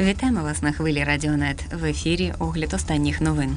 Вітаємо вас на хвилі Радіонет. В ефірі огляд останніх новин.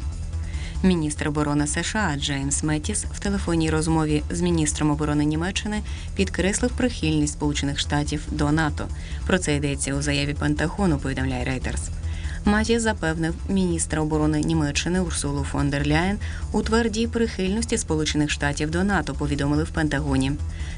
Міністр оборони США Джеймс Меттіс в телефонній розмові з міністром оборони Німеччини підкреслив прихильність Сполучених Штатів до НАТО. Про це йдеться у заяві Пентагону. Повідомляє Reuters. Матіс запевнив міністра оборони Німеччини Урсулу фон дер Ляєн у твердій прихильності Сполучених Штатів до НАТО. Повідомили в Пентагоні.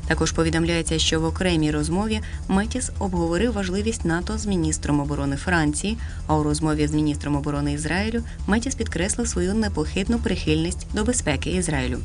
Також повідомляється, що в окремій розмові Метіс обговорив важливість НАТО з міністром оборони Франції. А у розмові з міністром оборони Ізраїлю Метіс підкреслив свою непохитну прихильність до безпеки Ізраїлю.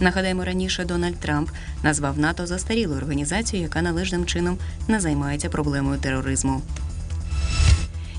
Нагадаємо, раніше Дональд Трамп назвав НАТО застарілою організацією, яка належним чином не займається проблемою тероризму.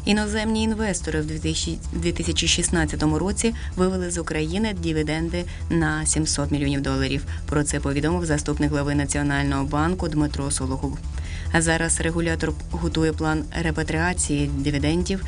Іноземні інвестори в 2000 2016 році вивели з України дивіденди на 700 мільйонів доларів. Про це повідомив заступник глави Національного банку Дмитро Сологуб. А зараз регулятор готує план репатріації дивідендів.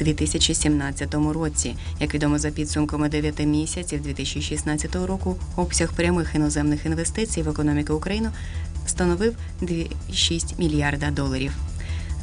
у 2017 році, як відомо за підсумками 9 місяців 2016 року, обсяг прямих іноземних інвестицій в економіку України становив 2,6 мільярда доларів.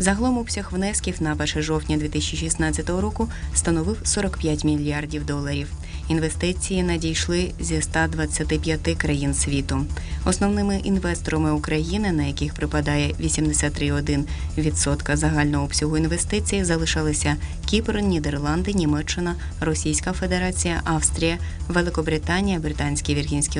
Загалом обсяг внесків на 1 жовтня 2016 року становив 45 мільярдів доларів. Інвестиції надійшли зі 125 країн світу. Основними інвесторами України, на яких припадає 83,1% загального обсягу інвестицій, залишалися Кіпр, Нідерланди, Німеччина, Російська Федерація, Австрія, Великобританія, Британські Віргінські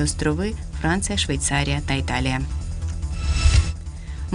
острови, Франція, Швейцарія та Італія.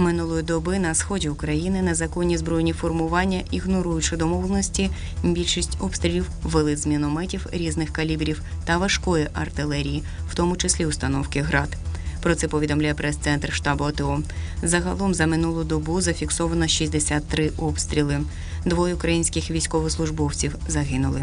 Минулої доби на сході України незаконні збройні формування, ігноруючи домовленості, більшість обстрілів вели з мінометів різних калібрів та важкої артилерії, в тому числі установки ГРАД. Про це повідомляє прес-центр штабу АТО. Загалом за минулу добу зафіксовано 63 обстріли. Двоє українських військовослужбовців загинули.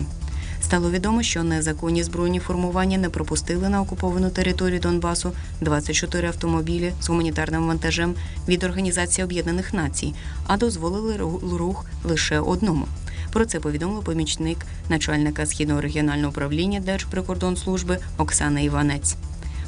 Стало відомо, що незаконні збройні формування не пропустили на окуповану територію Донбасу 24 автомобілі з гуманітарним вантажем від Організації Об'єднаних Націй, а дозволили ру- рух лише одному. Про це повідомив помічник начальника східного регіонального управління Держприкордонслужби Оксана Іванець.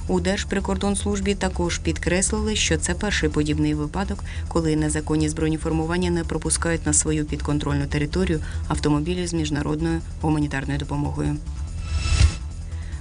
У Держприкордонслужбі також підкреслили, що це перший подібний випадок, коли незаконні збройні формування не пропускають на свою підконтрольну територію автомобілі з міжнародною гуманітарною допомогою.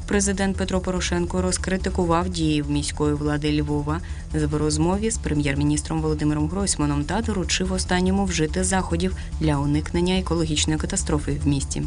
Президент Петро Порошенко розкритикував дії міської влади Львова в розмові з прем'єр-міністром Володимиром Гройсманом та доручив останньому вжити заходів для уникнення екологічної катастрофи в місті.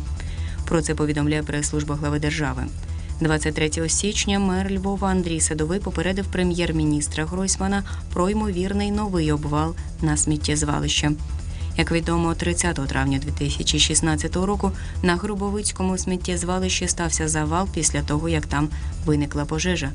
Про це повідомляє прес-служба глави держави. 23 січня мер Львова Андрій Садовий попередив прем'єр-міністра Гройсмана про ймовірний новий обвал на сміттєзвалище. Як відомо, 30 травня 2016 року на Грубовицькому сміттєзвалищі стався завал після того, як там виникла пожежа.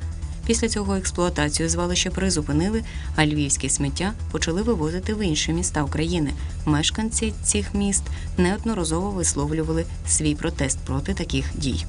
Після цього експлуатацію звалища призупинили, а львівське сміття почали вивозити в інші міста України. Мешканці цих міст неодноразово висловлювали свій протест проти таких дій.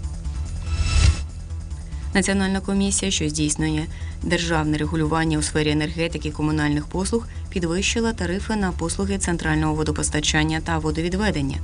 Національна комісія, що здійснює державне регулювання у сфері енергетики і комунальних послуг, підвищила тарифи на послуги центрального водопостачання та водовідведення.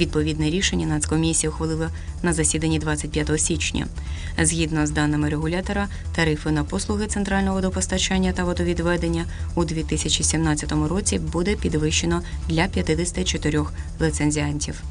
Відповідне рішення Нацкомісія ухвалила на засіданні 25 січня. Згідно з даними регулятора, тарифи на послуги центрального водопостачання та водовідведення у 2017 році буде підвищено для 54 лицензіантів.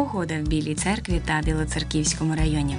Погода в Білій церкві та Білоцерківському районі.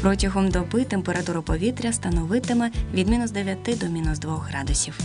Протягом доби температура повітря становитиме від мінус 9 до мінус 2 градусів.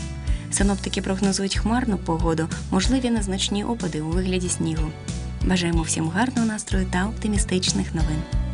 Синоптики прогнозують хмарну погоду, можливі незначні опади у вигляді снігу. Бажаємо всім гарного настрою та оптимістичних новин.